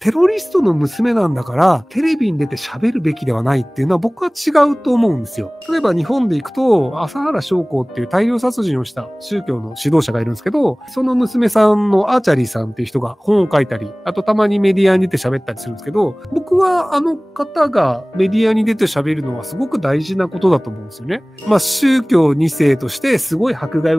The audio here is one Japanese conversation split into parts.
テロリストの娘なんだから、テレビに出て喋るべきではないっていうのは僕は違うと思うんですよ。例えば日本で行くと、朝原将校っていう大量殺人をした宗教の指導者がいるんですけど、その娘さんのアーチャリーさんっていう人が本を書いたり、あとたまにメディアに出て喋ったりするんですけど、僕はあの方がメディアに出て喋るのはすごく大事なことだと思うんですよね。まあ宗教2世としてすごい迫害を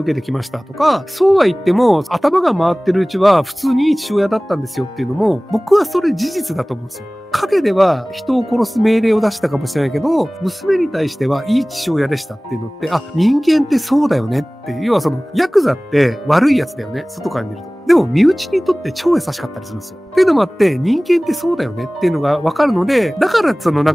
受けてきましたとか、そうは言っても頭が回ってるうちは普通にいい父親だったんですよっていうのも、僕はそれ事実だと思うんですよ。影では人を殺す命令を出したかもしれないけど、娘に対してはいい父親でしたっていうのって、あ、人間ってそうだよねっていう、要はその、ヤクザって悪いやつだよね、外から見ると。でも、身内にとって超優しかったりするんですよ。っていうのもあって、人間ってそうだよねっていうのがわかるので、だからそのなん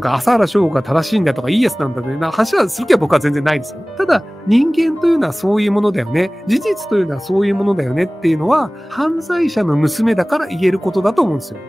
か朝原翔が正しいんだとかいいやつなんだね、な話はする気は僕は全然ないんですよ。ただ、人間というのはそういうものだよね。事実というのはそういうものだよねっていうのは、犯罪者の娘だから言えることだと思うんですよ。